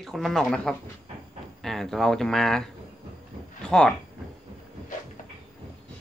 วิตคนมันนอกนะครับ อ่าเราจะมาทอด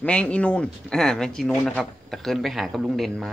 แมงอีนูนอ่าแมงจีนูนนะครับ แต่เกินไปหากับลุงเด่นมา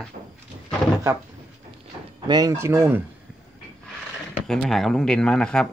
นะครับ แมงจีนูนเกินไปหากับลุงเด่นมานะครับ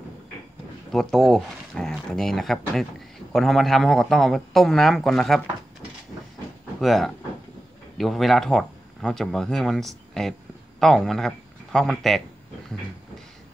ตัวโตอ่าตัวใหญ่นะครับคนเขามาทำเขาก็ต้องเอาไปต้มน้ำก่อนนะครับ เพื่อเดี๋ยวเวลาทอดเขาจะบอกให้มันไอ้ต้องมันนะครับท้องมันแตก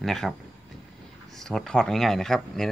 นะครับ ทอดทอดง่ายๆนะครับเนี่ย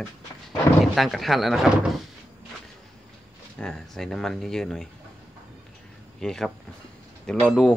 ติดตั้งกระทะแล้วนะครับอ่าใส่น้ำมันเยอะๆหน่อยโอเคครับ เดี๋ยวเราดู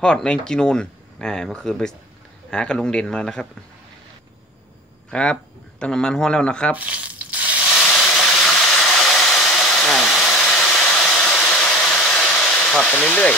ทอดแมงจีนูนอ่าเมื่อคืนไปหากระลุงเด่นมานะครับ ครับตั้งน้ำมันห้อแล้วนะครับทอดไปเรื่อย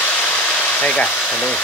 ๆใช่กันไปเลย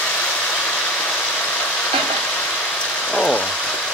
โอ้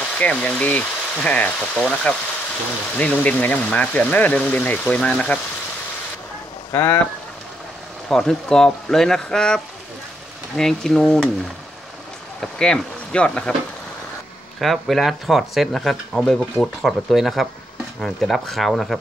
กับแก้มอย่างดีแหมโตๆนะครับ นี่ลุงเด่นเงินยังมาเตือนเนอะเดี๋ยวลุงเด่นให้กลวยมานะครับ ครับทอดถึงกรอบเลยนะครับแมงจีนูนกับแก้มยอดนะครับ ครับเวลาทอดเสร็จนะครับ เอาใบมะกรูดทอดไปตัวนะครับอ่าจะรับขาวนะครับ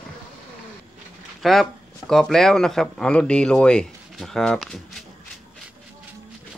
ครับกรอบแล้วนะครับ เอารสดีโรยนะครับ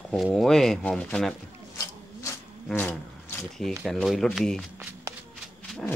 โหยหอมขนาดอ่า วิธีการโรยรสดี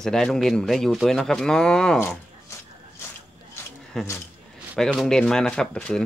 เสียดายลุงเด่นผมได้อยู่ตัวนะครับเนาะไปกับลุงเด่นมานะครับตะคืน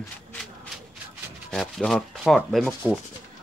ครับเดี๋ยวเราทอดใบมะกรูด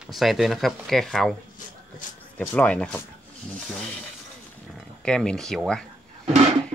มาใส่ตัวนะครับ แก้ขาวเรียบร้อยนะครับ แก้เหม็นเขียวอะ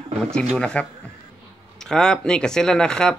เขียวมาจิ้มดูนะครับ ครับนี่ก็เสร็จแล้วนะครับ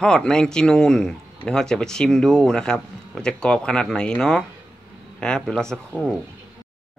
ทอดแมงจีนูนเดี๋ยวเราจะไปชิมดูนะครับ ว่าจะกรอบขนาดไหนเนาะครับเดี๋ยวรอสักครู่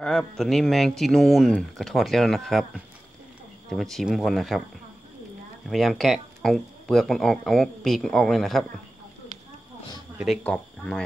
ครับตัวนี้แมงจีนูนก็ทอดแล้วนะครับจะมาชิมคนนะครับ พยายามแกะเอาเปลือกมันออกเอาปีกมันออกเลยนะครับ จะได้กรอบหน่อย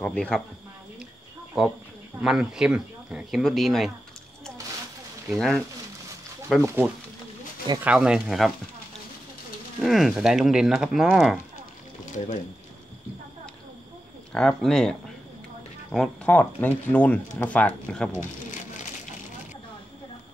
กรอบดีครับกรอบมันเค็มเค็มรสดีหน่อยกินนั้นใบมะกรูดแก้ข้าวหน่อยนะครับ อืมจะได้ลงเด่นนะครับเนาะ ครับนี่เอาทอดแมงจีนูนมาฝากนะครับผม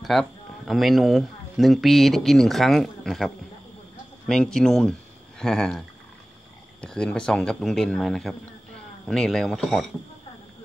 ครับ เอาเมนูหนึ่งปีได้กินหนึ่งครั้งนะครับ แมงจีนูนจะคืนไปส่องกับลุงเด่นมานะครับวันนี้เลยเอามาทอด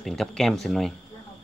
เป็นกับแก้มเสียหน่อย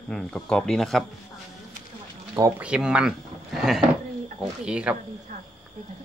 อืมกรอบดีนะครับ กรอบเค็มมัน โอเคครับ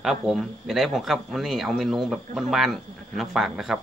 ครับผมเป็นไรผมครับวันนี้เอาเมนูแบบบ้านๆมาฝากนะครับ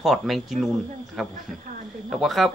ทอดแมงจีนูนครับผมขอบคุณครับ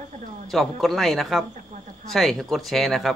ชอบกดไลค์นะครับ ใช่คือกดแชร์นะครับ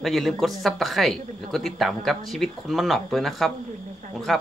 แล้วอย่าลืมกดซับตะไคร้หรือกดติดตามกับชีวิตคนมันนอกด้วยนะครับขอบคุณครับ